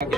Just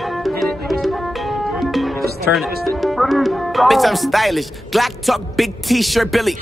turn it. Bitch, I'm stylish. Black talk, big t-shirt, Billy.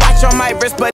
Watch on my wrist, but